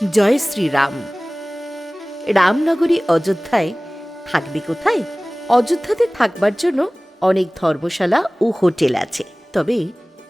জয় শ্রীরাম। রামনগরী অযোধ্যায় থাকবে কোথায়? অযোধ্যাতে থাকবার জন্য অনেক ধর্মশালা ও হোটেল আছে। তবে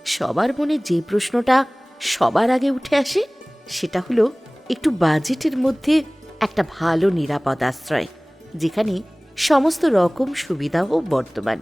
সবার মনে যে প্রশ্নটা সবার আগে উঠে আসে, সেটা হলো একটু বাজেটের মধ্যে একটা ভালো নিরাপদ আশ্রয়, যেখানে সমস্ত রকম সুবিধাও বর্তমান।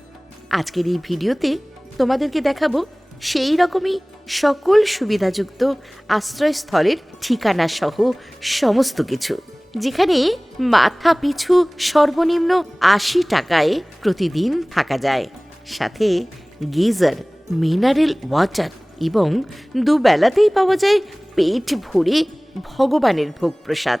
আজকের এই ভিডিওতে তোমাদেরকে দেখাবো সেই রকমই সকল সুবিধাযুক্ত আশ্রয়স্থলের ঠিকানা সহ সমস্ত কিছু, যেখানে মাথা পিছু সর্বনিম্ন আশি টাকায় প্রতিদিন থাকা যায়। সাথে গিজার, মিনারেল ওয়াটার এবং দুবেলাতেই পাওয়া যায় পেট ভরে ভগবানের ভোগ প্রসাদ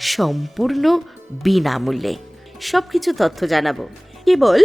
সম্পূর্ণ বিনামূল্যে। সব কিছু তথ্য জানাব। কেবল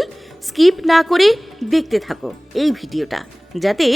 স্কিপ না করে দেখতে থাকো এই ভিডিওটা, যাতে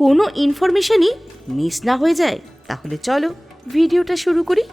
কোনো ইনফরমেশনই মিস না হয়ে যায়। তাহলে চলো ভিডিওটা শুরু করি।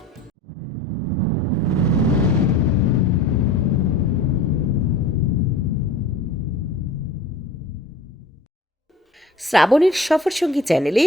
শ্রাবণের সফর সঙ্গী চ্যানেলে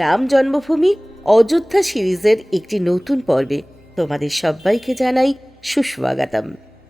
রাম জন্মভূমি অযোধ্যা সিরিজের একটি নতুন পর্বে তোমাদের সবাইকে জানাই সুস্বাগতম।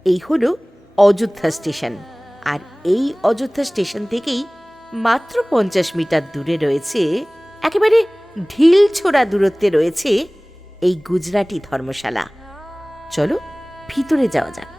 এই হলো অযোধ্যা স্টেশন। আর এই অযোধ্যা স্টেশন থেকেই মাত্র পঞ্চাশ মিটার দূরে রয়েছে, একেবারে ঢিল ছোড়া দূরত্বে রয়েছে এই গুজরাটি ধর্মশালা। চলো ভিতরে যাওয়া যাক।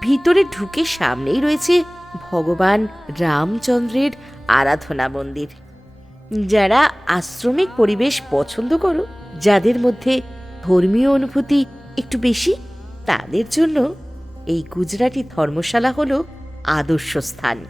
ভিতরে ঢুকে সামনেই রয়েছে ভগবান রামচন্দ্রের আরাধনা মন্দির। যারা আশ্রমিক পরিবেশ পছন্দ করো, যাদের মধ্যে ধর্মীয় অনুভূতি একটু বেশি, তাদের জন্য এই গুজরাটি ধর্মশালা হলো আদর্শ স্থান।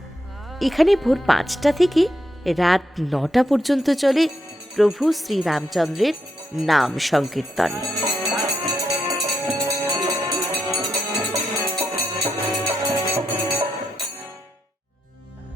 এখানে ভোর পাঁচটা থেকে রাত নটা পর্যন্ত চলে প্রভু শ্রীরামচন্দ্রের নাম সংকীর্তন।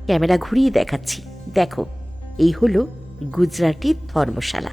ক্যামেরা ঘুরিয়ে দেখাচ্ছি। দেখো, এই হলো গুজরাটি ধর্মশালা।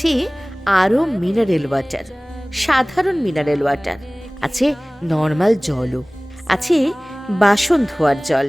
আছে আরও মিনারেল ওয়াটার, সাধারণ মিনারেল ওয়াটার, আছে নর্মাল জলও, আছে বাসন ধোয়ার জল।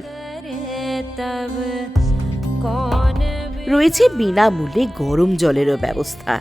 রয়েছে বিনামূল্যে গরম জলেরও ব্যবস্থা।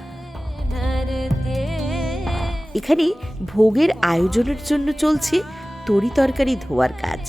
এখানে ভোগের আয়োজনের জন্য চলছে তরি তরকারি ধোয়ার কাজ।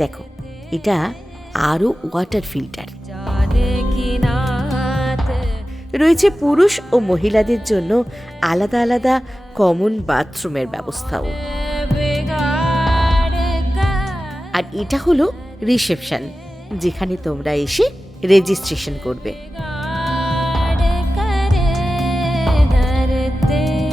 দেখো, এটা আরও ওয়াটার ফিল্টার রয়েছে পুরুষ ও মহিলাদের জন্য আলাদা আলাদা কমন বাথরুমের ব্যবস্থাও। আর এটা হলো রিসেপশন যেখানে তোমরা এসে রেজিস্ট্রেশন করবে।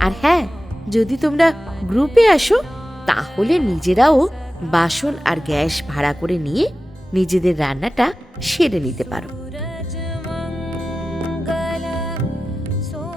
আর হ্যাঁ যদি তোমরা গ্রুপে আসো, তাহলে নিজেরাও বাসন আর গ্যাস ভাড়া করে নিয়ে নিজেদের রান্নাটা সেরে নিতে পারো।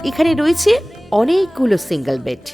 এখানে রয়েছে অনেকগুলো সিঙ্গেল বেড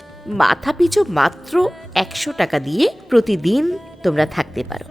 মাথা পিছু মাত্র একশো টাকা দিয়ে প্রতিদিন তোমরা থাকতে পারো।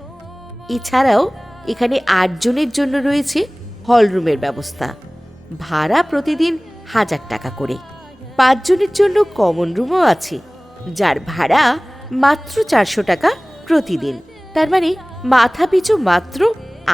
এছাড়াও এখানে আটজনের জন্য রয়েছে হলরুমের ব্যবস্থা। ভাড়া প্রতিদিন হাজার টাকা করে। পাঁচজনের জন্য কমন রুমও আছে, যার ভাড়া মাত্র চারশো টাকা প্রতিদিন। তার মানে মাথা পিছু মাত্র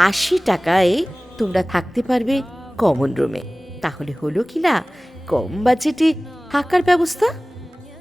আশি টাকায় তোমরা থাকতে পারবে কমন রুমে তাহলে হলো কি না কম বাজেটে থাকার ব্যবস্থা?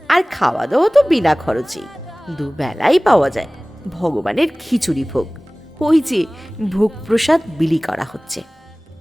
আর খাওয়া দাওয়া তো বিনা খরচেই। দুবেলাই পাওয়া যায়। ভগবানের খিচুড়ি ভোগ। ওই যে ভোগ প্রসাদ বিলি করা হচ্ছে।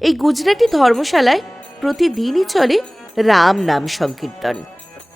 এই গুজরাটি ধর্মশালায় প্রতিদিনই চলে রাম নাম সংকীর্তন।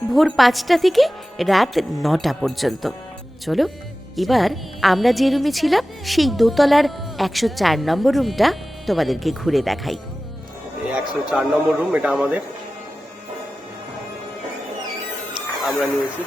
ভোর পাঁচটা থেকে রাত নটা পর্যন্ত। চলো, এবার আমরা যে রুমে ছিলাম, সেই দোতলার একশো চার নম্বর রুমটা তোমাদেরকে ঘুরে দেখাই। একশো চার নম্বর রুম এটা আমাদের। আমরা নিয়েছি।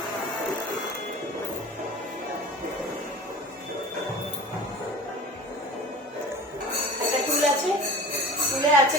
আছে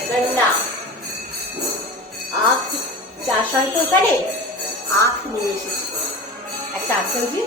আখ নিয়ে এসেছি। একটা আছে যে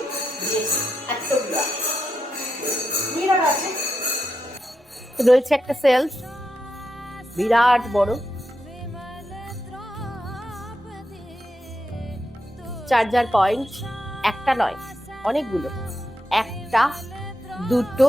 এতগুলো আছে। রয়েছে একটা সেলস বিরাট বড়। চার্জার পয়েন্ট একটা নয়, অনেকগুলো। একটা, দুটো,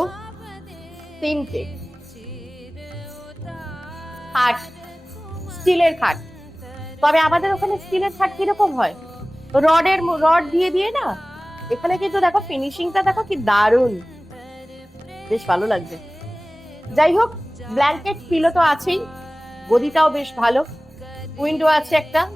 তিনটে। খাট, স্টিলের খাট। তবে আমাদের ওখানে স্টিলের খাট কীরকম হয়? রডের রড দিয়ে দিয়ে না? এখানে কিন্তু দেখো ফিনিশিংটা দেখো কি দারুণ। বেশ ভালো লাগছে। যাই হোক ব্ল্যাঙ্কেট পিলো তো আছেই, গদিটাও বেশ ভালো উইন্ডো আছে একটা।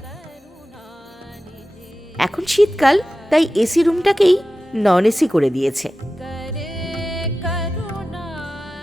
এখন শীতকাল, তাই এসি রুমটাকেই নন এসি করে দিয়েছে।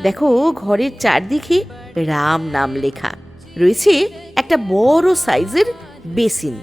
দেখো, ঘরের চারদিকে রাম নাম লেখা। রয়েছে একটা বড় সাইজের বেসিন।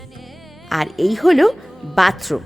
আর এই হলো বাথরুম।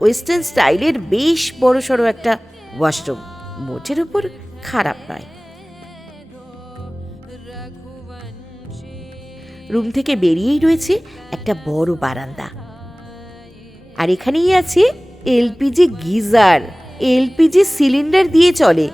ওয়েস্টার্ন স্টাইলের বেশ বড় সড়ো একটা ওয়াশরুম মোটের উপর খারাপ নয়। রুম থেকে বেরিয়েই রয়েছে একটা বড় বারান্দা। আর এখানেই আছে এলপিজি গিজার। এলপিজি সিলিন্ডার দিয়ে চলে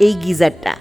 এই গিজারটা।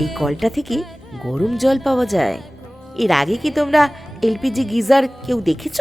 এই কলটা থেকে গরম জল পাওয়া যায়। এর আগে কি তোমরা এলপিজি গিজার কেউ দেখেছ?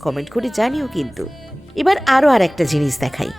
কমেন্ট করে জানিও কিন্তু। এবার আরও আর একটা জিনিস দেখাই।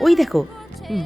ওই দেখো,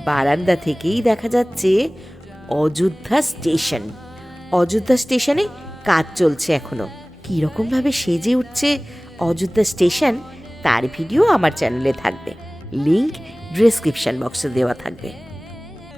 বারান্দা থেকেই দেখা যাচ্ছে অযোধ্যা স্টেশন। অযোধ্যা স্টেশনে কাজ চলছে এখনও। কীরকম ভাবে সেজে উঠছে অযোধ্যা স্টেশন, তার ভিডিও আমার চ্যানেলে থাকবে। লিংক ডেসক্রিপশন বক্সে দেওয়া থাকবে।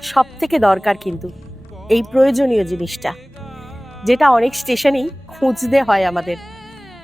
সব থেকে দরকার কিন্তু এই প্রয়োজনীয় জিনিসটা, যেটা অনেক স্টেশনেই খুঁজতে হয় আমাদের।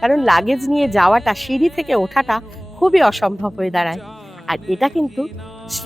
কারণ লাগেজ নিয়ে যাওয়াটা, সিঁড়ি থেকে ওঠাটা খুবই অসম্ভব হয়ে দাঁড়ায়। আর এটা কিন্তু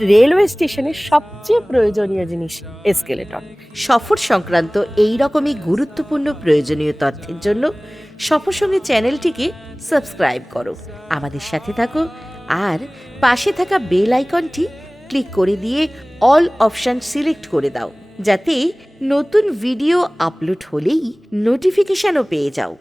রেলওয়ে স্টেশনের সবচেয়ে প্রয়োজনীয় জিনিস এসকেলেটর সফর সংক্রান্ত এই রকমই গুরুত্বপূর্ণ প্রয়োজনীয় তথ্যের জন্য সফর সঙ্গে চ্যানেলটিকে সাবস্ক্রাইব করো। আমাদের সাথে থাকো আর পাশে থাকা বেল আইকনটি ক্লিক করে দিয়ে অল অপশন সিলেক্ট করে দাও। যাতে নতুন ভিডিও আপলোড হলেই নোটিফিকেশনও পেয়ে যাও।